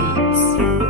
Beats.